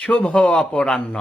শুভ অপরাহ্ন।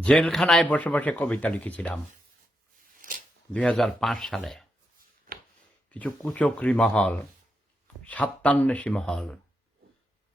জেলখানায় বসে বসে কবিতা লিখেছিলাম। দুই হাজার পাঁচ সালে। কিছু কুচক্রি মহল সাত্তান্বেষী মহল,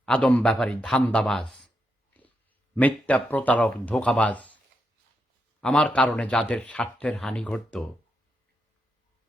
আদম ব্যাপারী ধান্দাবাজ। মিথ্যা প্রতারক, ধোকাবাজ। আমার কারণে যাদের স্বার্থের হানি ঘটত,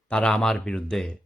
তারা আমার বিরুদ্ধে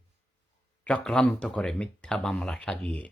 চক্রান্ত করে মিথ্যা মামলা সাজিয়ে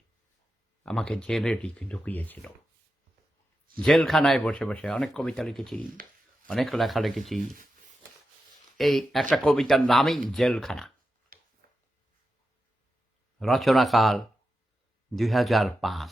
আমাকে জেলে ঢুকি- ঢুকিয়েছিল। জেলখানায় বসে বসে অনেক কবিতা লিখেছি, অনেক লেখা লিখেছি। এই একটা কবিতার নামই জেলখানা। রচনাকাল দুই হাজার পাঁচ।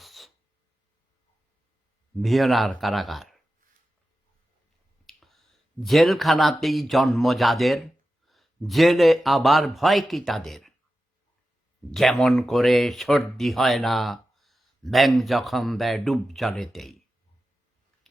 ভিয়েনার কারাগার। জেলখানাতেই জন্ম যাদের, জেলে আবার ভয় কি তাদের? যেমন করে সর্দি হয় না, ব্যাং যখন দেয় ডুব জলেতেই।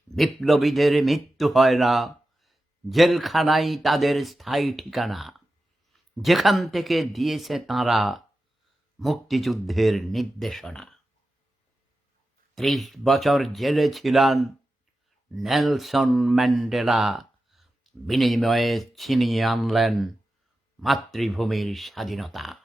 বিপ্লবীদের মৃত্যু হয় না, জেলখানাই তাদের স্থায়ী ঠিকানা। যেখান থেকে দিয়েছে তাঁরা মুক্তিযুদ্ধের নির্দেশনা। ত্রিশ বছর জেলে ছিলেন নেলসন ম্যান্ডেলা বিনিময়ে ছিনিয়ে আনলেন মাতৃভূমির স্বাধীনতা।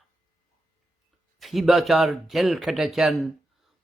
ফি বছর জেল খেটেছেন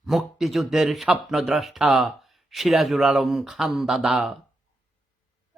মুক্তিযুদ্ধের স্বপ্নদ্রষ্টা সিরাজুল আলম খান দাদা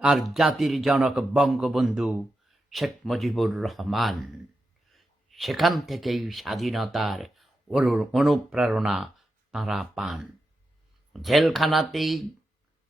আর জাতির জনক বঙ্গবন্ধু শেখ মুজিবুর রহমান। সেখান থেকেই স্বাধীনতার অনু- অনুপ্রেরণা তাঁরা পান। জেলখানাতেই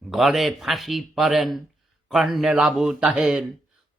গড়ে ফাঁসি পড়েন কর্নেল আবু তাহের,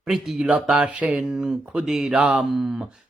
প্রীতিলতা সেন, ক্ষুদিরাম।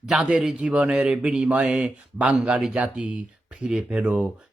যাদের জীবনের বিনিময়ে বাঙালি জাতি ফিরে পেল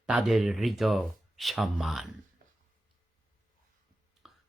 তাদের হৃত সম্মান।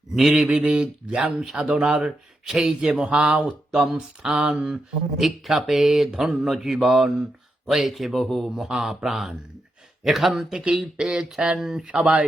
নিরিবিলি জ্ঞান সাধনার সেই যে মহা উত্তম স্থান, দীক্ষা পেয়ে ধন্য জীবন হয়েছে বহু মহাপ্রাণ। এখান থেকেই পেয়েছেন সবাই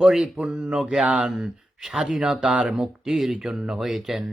পরিপূর্ণ জ্ঞান, স্বাধীনতার মুক্তির জন্য হয়েছেন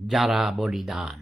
যারা বলিদান।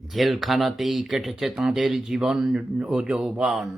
জেলখানাতেই কেটেছে তাঁদের জীবন ও যৌবন,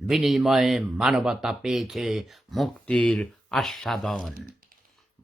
বিনিময়ে মানবতা পেয়েছে মুক্তির আস্বাদন।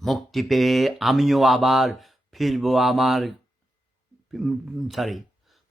মুক্তি পেয়ে আমিও আবার ফিরবো আমার সরি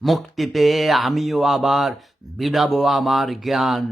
মুক্তি পেয়ে আমিও আবার বিলাবো আমার জ্ঞান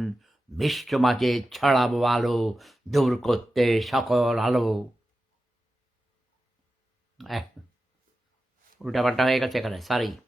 বিশ্ব মাঝে ছড়াবো আলো, দূর করতে সকল আলো। উল্টাপাল্টা হয়ে গেছে এখানে সরি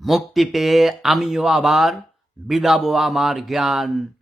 মুক্তি পেয়ে আমিও আবার বিলাবো আমার জ্ঞান।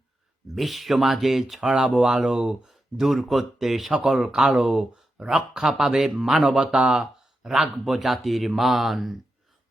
বিশ্ব মাঝে ছড়াবো আলো, দূর করতে সকল কালো। রক্ষা পাবে মানবতা, রাখব জাতির মান।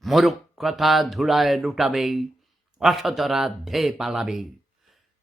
মরুক্ষতা ধুলায় লুটাবে, অসতরা ধেয়ে পালাবে।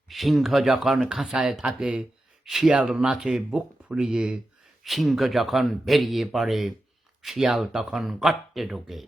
সিংহ যখন খাঁচায় থাকে, শিয়াল নাচে বুক ফুলিয়ে, সিংহ যখন বেরিয়ে পড়ে, শিয়াল তখন গর্তে ঢোকে।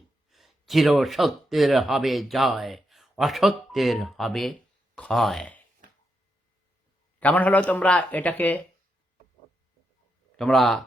চির সত্যের হবে জয়, অসত্যের হবে ক্ষয়। কেমন হলো তোমরা এটাকে? তোমরা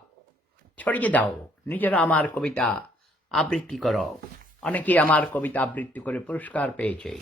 ছড়িয়ে দাও, নিজেরা আমার কবিতা আবৃত্তি করো। অনেকেই আমার কবিতা আবৃত্তি করে পুরস্কার পেয়েছে।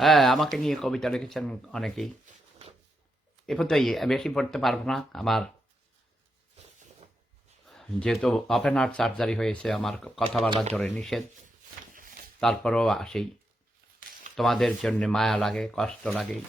হ্যাঁ আমাকে নিয়ে কবিতা লিখেছেন অনেকেই। এ পর্যন্তই বেশি পড়তে পারব না। আমার যেহেতু ওপেন হার্ট সার্জারি হয়েছে, আমার কথা বলার জন্য নিষেধ। তারপরেও আসি। তোমাদের জন্য মায়া লাগে, কষ্ট লাগে।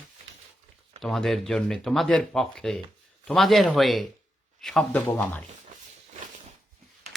তোমাদের জন্যে, তোমাদের পক্ষে, তোমাদের হয়ে শব্দ বোমা মারি।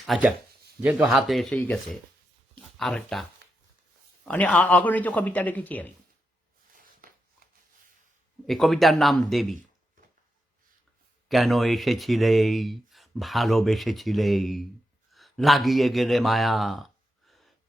আচ্ছা যেহেতু হাতে এসেই গেছে, আরেকটা। মানে অগণিত কবিতা লিখেছি আমি। এই কবিতার নাম দেবী। কেন এসেছিলে ভালোবেসেছিলে লাগিয়ে গেলে মায়া।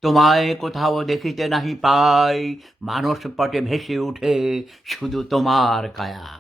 তোমায় কোথাও দেখিতে নাহি পাই। মানস পটে ভেসে উঠে শুধু তোমার কায়া।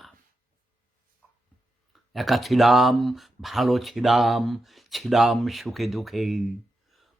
একা ছিলাম, ভালো ছিলাম ছিলাম সুখে দুঃখে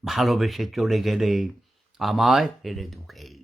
ভালোবেসে চলে গেলে আমায় ফেলে দুঃখে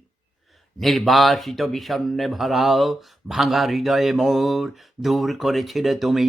নির্বাসিত বিষণ্ণে ভরাও, ভাঙা হৃদয়ে মোর, দূর করেছিলে তুমি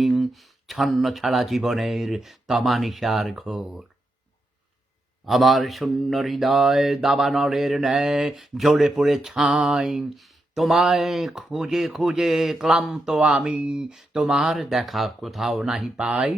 ছন্ন ছাড়া জীবনের তমানিসার ঘোর। আমার শূন্য হৃদয় দাবানলের ন্যায় জ্বলে পড়ে ছাই, তোমায় খুঁজে খুঁজে ক্লান্ত আমি, তোমার দেখা কোথাও নাহি পাই।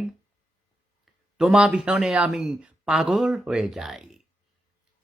তোমা বিহনে আমি পাগল হয়ে যাই,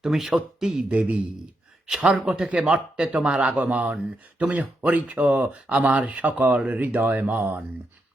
তুমি সত্যিই দেবী। স্বর্গ থেকে মর্তে তোমার আগমন। তুমি হরিছ আমার সকল হৃদয় মন।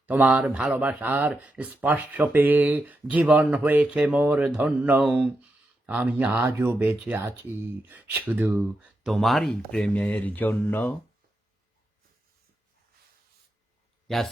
তোমার ভালোবাসার স্পর্শ পেয়ে জীবন হয়েছে মোর ধন্য। আমি আজও বেঁচে আছি শুধু তোমারই প্রেমের জন্য। ইয়াস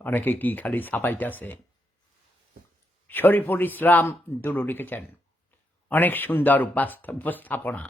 অনেকে কি খালি ছাপাইতেছে? শরীফুল ইসলাম দুলু লিখেছেন, অনেক সুন্দর উপস্থাপনা।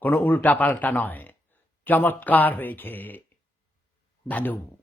কোনো উল্টা পাল্টা নয়। চমৎকার হয়েছে। দাদু,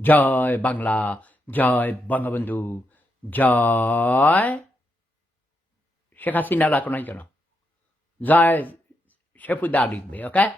জয় বাংলা, জয় বঙ্গবন্ধু, জয় শেখ হাসিনা রাখো নাই কেন জয় শেফুদা লিখবে, ওকে?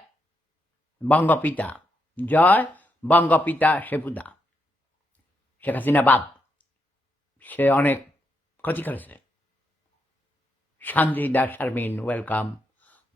বঙ্গপিতা, জয় বঙ্গপিতা শেফুদা শেখ হাসিনা বাদ। সে অনেক ক্ষতি করেছে। সানজিদা শারমিন ওয়েলকাম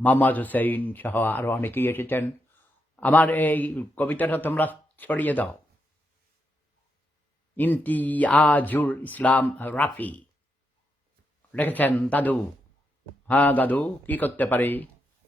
মোহাম্মদ হুসেইন সহ আরও অনেকেই এসেছেন আমার এই কবিতাটা তোমরা ছড়িয়ে দাও ইমতিয়াজুল ইসলাম রাফি লিখেছেন দাদু হ্যাঁ দাদু কি করতে পারি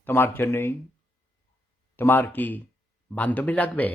তোমার জন্যই তোমার কি বান্ধবী লাগবে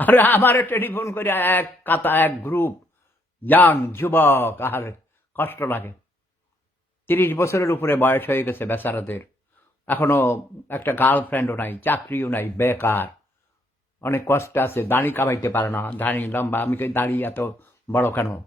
আরে আমার টেলিফোন করে এক কাতা এক গ্রুপ ইয়াং যুবক আর কষ্ট লাগে তিরিশ বছরের উপরে বয়স হয়ে গেছে বেচারাদের এখনও একটা গার্লফ্রেন্ডও নাই, চাকরিও নাই, বেকার। অনেক কষ্ট আছে, দাড়ি কামাইতে পারে না, দাড়ি লম্বা, আমি দাড়ি এত বড় কেন?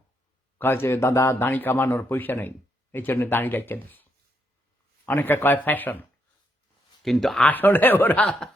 কাজে দাদা, দাঁড়ি কামানোর পয়সা নেই, এই জন্য দাড়ি রেখে দিস। অনেকে কয়, ফ্যাশন। কিন্তু আসলে ওরা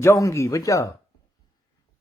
জঙ্গি, বুঝছ?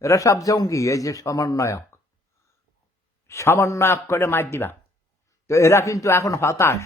এরা সব জঙ্গি, এই যে সমন্বয়ক। সমন্বয়ক করে মার দিবা। তো এরা কিন্তু এখন হতাশ।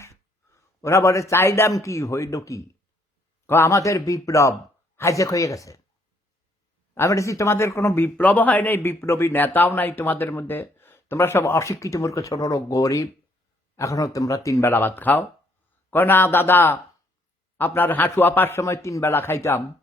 ওরা বলে, চাইলাম কি, হইল কি? আমাদের বিপ্লব হাইজেক হয়ে গেছে। আমি বলেছি, তোমাদের কোনো বিপ্লব হয় নাই? বিপ্লবী নেতাও নাই তোমাদের মধ্যে? তোমরা সব অশিক্ষিত মূর্খ, ছোট লোক, গরিব। এখনও তোমরা তিন বেলা ভাত খাও। কয়, না দাদা, আপনার হাঁটু আপার সময় তিন বেলা খাইতাম।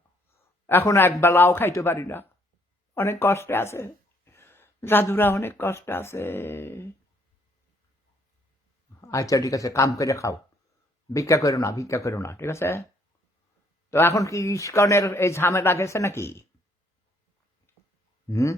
এখন এক বেলাও খাইতে পারি না। অনেক কষ্টে আছে। দাদুরা অনেক কষ্টে আছে। আচ্ছা ঠিক আছে, কাম করে খাও। ভিক্ষা করো না, ভিক্ষা করো না, ঠিক আছে? তো এখন কি ইস্কনের এই ঝামেলা গেছে নাকি? হুম?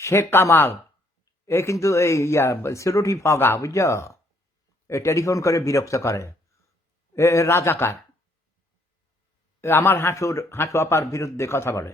শেখ কামাল, এ কিন্তু এই ইয়া, সিরুটি ফগা, বুঝছ? এ টেলিফোন করে বিরক্ত করে। এ রাজাকার আমার হাঁসুর হাঁসু আপার বিরুদ্ধে কথা বলে।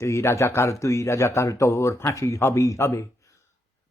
তুই রাজাকার তুই রাজাকার, তোর ফাঁসি হবেই হবে।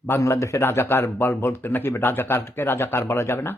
বাংলাদেশে রাজাকার বল বলতে নাকি রাজাকারকে রাজাকার বলা যাবে না?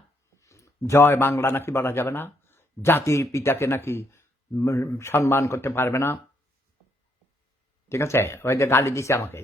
জয় বাংলা নাকি বলা যাবে না? জাতির পিতাকে নাকি সম্মান করতে পারবে না। ঠিক আছে? ওই যে গালি দিছে আমাকে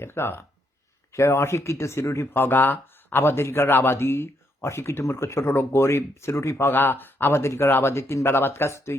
সে অশিক্ষিত সিরুটি ফগা, আবাদিকার আবাদি, অশিক্ষিত মূর্খ ছোট লোক, গরিব সিরুটি ফগা, আবাদিকার আবাদি, তিন বেলা বাদ কাজ তুই।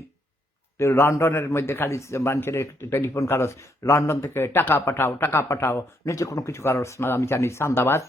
তুই লন্ডনের মধ্যে খালি মানুষের টেলিফোন কারস লন্ডন থেকে টাকা পাঠাও টাকা পাঠাও, নিচে কোনো কিছু কারস না, আমি জানি সান্দাবাজ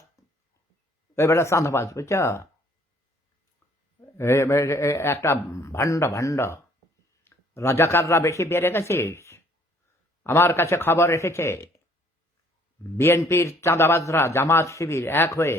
এবারে সান্দাবাজ বুঝছ? একটা ভাণ্ড ভাণ্ড। রাজাকাররা বেশি বেড়ে গেছিস আমার কাছে খবর এসেছে। বিএনপির চাঁদাবাজরা, জামাত শিবির এক হয়ে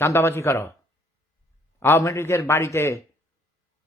চাঁদাবাজি করো। আওয়ামী লীগের বাড়িতে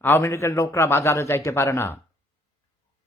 আওয়ামী লীগের লোকরা বাজারে যাইতে পারে না,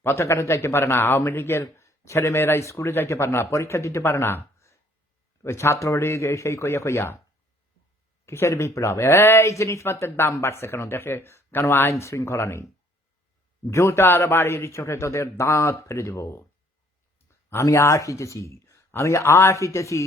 পতাকাতে যাইতে পারে না, আওয়ামী লীগের ছেলেমেয়েরা স্কুলে যাইতে পারে না, পরীক্ষা দিতে পারে না। ওই ছাত্রলীগ সেই কইয়া কইয়া। কিসের বিপ্লব এই জিনিসপত্রের দাম বাড়ছে কেন দেশে কেন আইন শৃঙ্খলা নেই জুতার বাড়ির চোখে তোদের দাঁত ফেলে দেব আমি আসিতেছি আমি আসিতেছি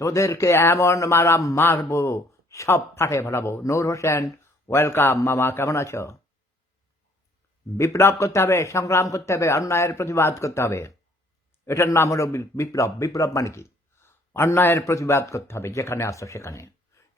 তোদেরকে এমন মারা মারবো সব ফাটে ফেলাবো নূর হোসেন ওয়েলকাম মামা কেমন আছো বিপ্লব করতে হবে সংগ্রাম করতে হবে অন্যায়ের প্রতিবাদ করতে হবে এটার নাম হলো বিপ্লব বিপ্লব মানে কি অন্যায়ের প্রতিবাদ করতে হবে যেখানে আসো সেখানে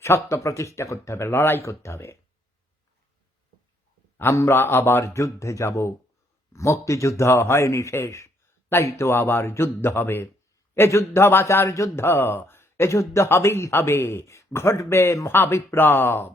সত্য প্রতিষ্ঠা করতে হবে, লড়াই করতে হবে। আমরা আবার যুদ্ধে যাব, মুক্তিযুদ্ধ হয়নি শেষ, তাই তো আবার যুদ্ধ হবে। এ যুদ্ধ বাঁচার যুদ্ধ, এ যুদ্ধ হবেই হবে, ঘটবে মহাবিপ্লব।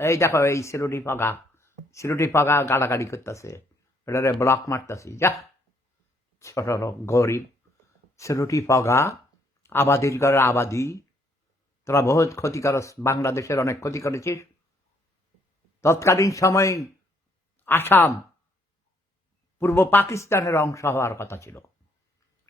এই দেখো, এই সিরুটি পাগা সিরুটি পাগা গাড়াগাড়ি করতেছে এটারে ব্লক মারতেছি, যা। ছোট গরিব সিরুটি পাগা, আবাদির ঘরে আবাদি তোরা বহুত ক্ষতি করস বাংলাদেশের অনেক ক্ষতি করেছিস তৎকালীন সময় আসাম পূর্ব পাকিস্তানের অংশ হওয়ার কথা ছিল।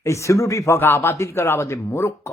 এই সিলুটি ফকা আবাদির করে আবাদি মূর্খ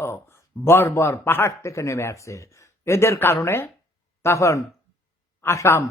বর্বর পাহাড় থেকে নেমে আসছে। এদের কারণে তখন আসাম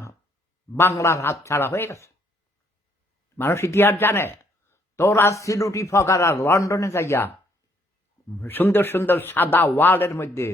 বাংলার হাত ছাড়া হয়ে গেছে। মানুষ ইতিহাস জানে, তোরা সিলুটি ফকার লন্ডনে যাইয়া সুন্দর সুন্দর সাদা ওয়ালের মধ্যে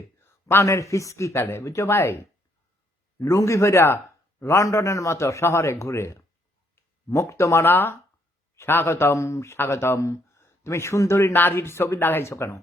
পানের ফিসকি ফেলে, বুঝছ ভাই? লুঙ্গি ভরা লন্ডনের মতো শহরে ঘুরে। মুক্তমনা, স্বাগতম স্বাগতম। তুমি সুন্দরী নারীর ছবি লাগাইছো কেন?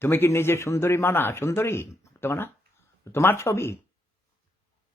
তুমি কি নিজে সুন্দরী মানা? সুন্দরী? মুক্তমনা? তোমার ছবি?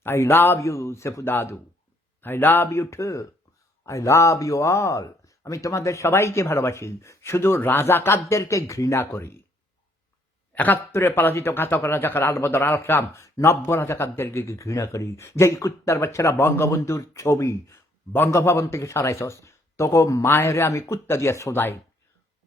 আই লাভ ইউ সেফু দাদু I love you too I love you all আমি তোমাদের সবাইকে ভালোবাসি। শুধু রাজাকারদেরকে ঘৃণা করি। একাত্তরে পরাজিত ঘাতক রাজাকার আলবদর আলসাম নব্য রাজাকারদেরকে ঘৃণা করি। যেই কুত্তার বাচ্চারা বঙ্গবন্ধুর ছবি, বঙ্গভবন থেকে সরাইছস তোকে মায়েরে আমি কুত্তা দিয়ে সোজাই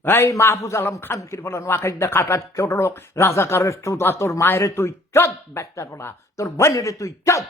এই মাহফুজ আলম খান কিরফলা নোয়াখাইদা খাটার ছোট লোক, রাজাকারের শ্রোতা, তোর মায়েরে তুই চদ ব্যাটার পোলা, তোর বোনেরে তুই চদ।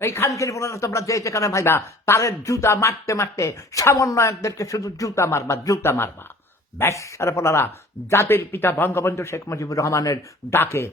এই খানকির বলে তোমরা যে যেখানে ভাইবা তাদের জুতা মারতে মারতে সমন্বয়কদেরকে শুধু জুতা মারবা জুতা মারবা। ব্যাসার ফলারা, জাতির পিতা বঙ্গবন্ধু শেখ মুজিবুর রহমানের ডাকে।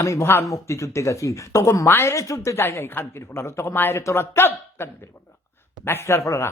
আমি মহান মুক্তিযুদ্ধে গেছি। তোকে মায়েরে যুদ্ধে যাই নাই, খানকির ফলারা, তোকে মায়েরে তোরা চপ, খানকির ফলারা। ব্যাসার ফলারা,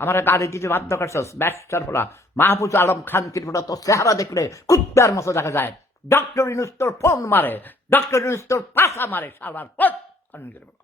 আমার গাড়ি দিতে বাধ্য করছস, ব্যাসার ফলা মাহফুজ আলম, খানকির ফলা তোর চেহারা দেখলে কুত্তার মতো দেখা যায়। ডক্টর ইনুস তোর ফোন মারে, ডক্টর ইনুস তোর পাশা মারে পর খানকির ফলা